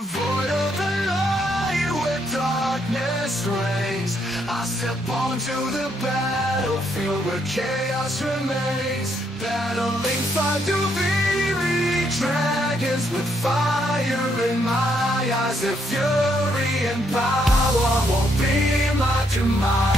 void of the light where darkness reigns. I step onto the battlefield where chaos remains. Battling fire to weary dragons with fire in my eyes. Their fury and power won't be my demise.